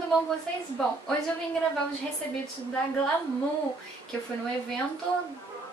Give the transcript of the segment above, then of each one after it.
tudo bom com vocês? Bom, hoje eu vim gravar os recebidos da Glamour, que eu fui no evento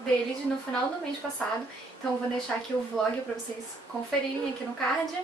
deles no final do mês passado. Então eu vou deixar aqui o vlog pra vocês conferirem aqui no card,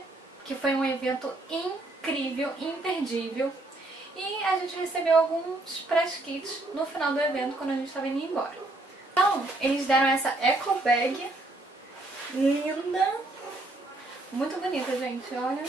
que foi um evento incrível, imperdível. E a gente recebeu alguns press kits no final do evento, quando a gente estava indo embora. Então, eles deram essa eco bag linda, muito bonita, gente, olha.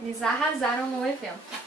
Eles arrasaram no evento.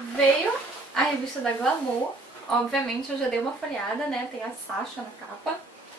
Veio a revista da Glamour. Obviamente eu já dei uma folhada, né? Tem a Sasha na capa.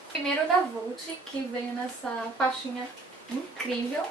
Primeiro da Vult, que veio nessa pastinha incrível.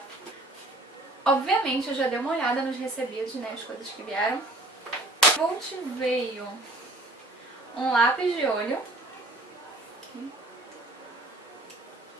Obviamente eu já dei uma olhada nos recebidos, né? As coisas que vieram. Vult veio um lápis de olho.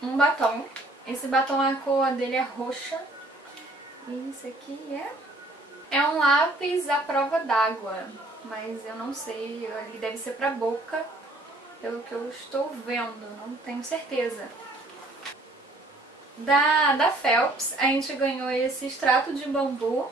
Um batom. Esse batom, a cor dele é roxa. E isso aqui é... É um lápis à prova d'água, mas eu não sei, ele deve ser pra boca, pelo que eu estou vendo, não tenho certeza. Da, da Phelps, a gente ganhou esse extrato de bambu,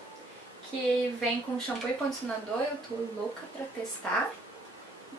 que vem com shampoo e condicionador, eu tô louca pra testar.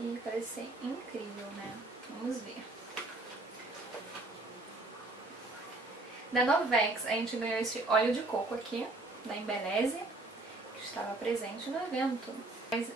E parece ser incrível, né? Vamos ver. Da Novex, a gente ganhou esse óleo de coco aqui, da Embeleze, estava presente no evento.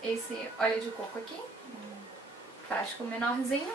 Esse óleo de coco aqui, um frasco menorzinho.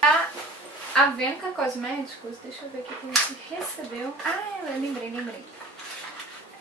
A Avenca Cosméticos, deixa eu ver aqui quem gente recebeu. Ah, eu lembrei, lembrei.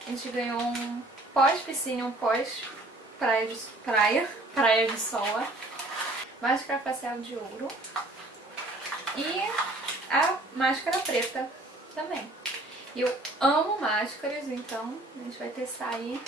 A gente ganhou um pós-piscina, um pós-praia de, praia, praia de sola, máscara facial de ouro e a máscara preta também. Eu amo máscaras, então a gente vai testar aí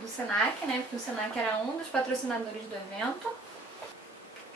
do Senac, né? Porque o Senac era um dos patrocinadores do evento.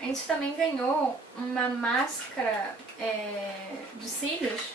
A gente também ganhou uma máscara é, de cílios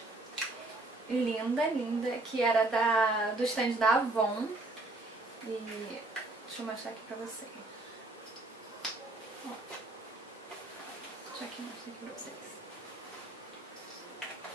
linda, linda, que era da, do stand da Avon. E deixa eu mostrar aqui pra vocês. Deixa eu aqui mostrar aqui pra vocês.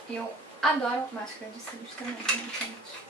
Eu adoro máscara de cílios também, né, gente?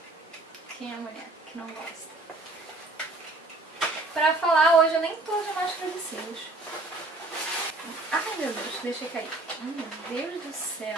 Quem é mulher que não gosta? Pra falar, hoje eu nem tô de máscara de cílios. Ai, meu Deus, deixa cair. Meu Deus do céu.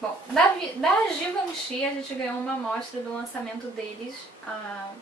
Bom, da, da Givenchy a gente ganhou uma amostra do lançamento deles, a,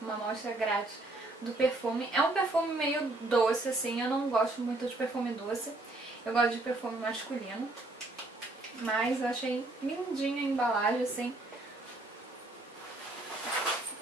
uma amostra grátis do perfume. É um perfume meio doce, assim, eu não gosto muito de perfume doce. Eu gosto de perfume masculino. Mas eu achei lindinha a embalagem, assim.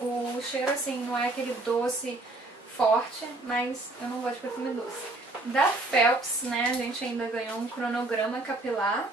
O cheiro, assim, não é aquele doce forte, mas eu não gosto de perfume doce. Da Phelps, né, a gente ainda ganhou um cronograma capilar.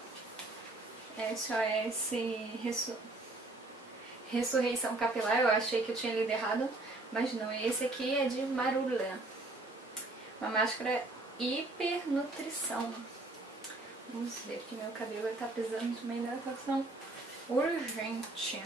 SOS Ressu... Ressurreição Capilar, eu achei que eu tinha lido errado, mas não. Esse aqui é de Marula. Uma máscara hipernutrição. Vamos ver, que meu cabelo está precisando de uma hidratação urgente.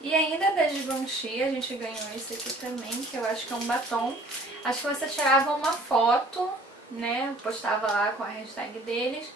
E ainda da Givenchy, a gente ganhou esse aqui também, que eu acho que é um batom. Acho que você tirava uma foto, né, postava lá com a hashtag deles,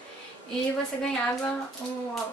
e você ganhava um, a,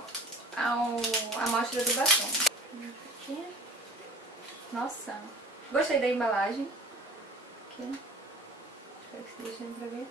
a amostra do batom. Aqui. Nossa, gostei da embalagem. Aqui. Espero que vocês deixem pra ver.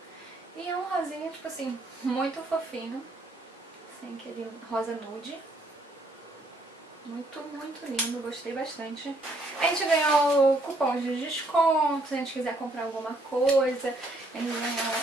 E é um rosinha, tipo assim, muito fofinho. Assim, aquele rosa nude. Muito, muito lindo, gostei bastante. A gente ganhou cupons de desconto, se a gente quiser comprar alguma coisa. A gente ganhou,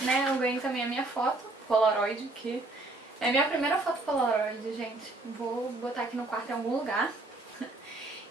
né, eu ganhei também a minha foto, Polaroid, que é a minha primeira foto Polaroid, gente. Vou botar aqui no quarto em algum lugar.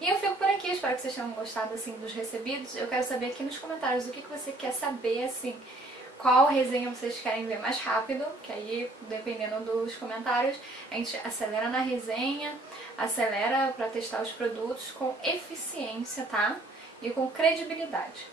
E eu fico por aqui, espero que vocês tenham gostado, assim, dos recebidos. Eu quero saber aqui nos comentários o que, que você quer saber, assim, qual resenha vocês querem ver mais rápido, que aí, dependendo dos comentários, a gente acelera na resenha, acelera para testar os produtos com eficiência, tá? E com credibilidade.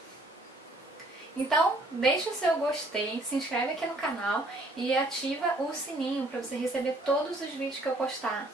Então, deixa o seu gostei, se inscreve aqui no canal e ativa o sininho para você receber todos os vídeos que eu postar,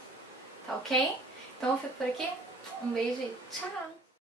tá ok? Então eu fico por aqui, um beijo e tchau!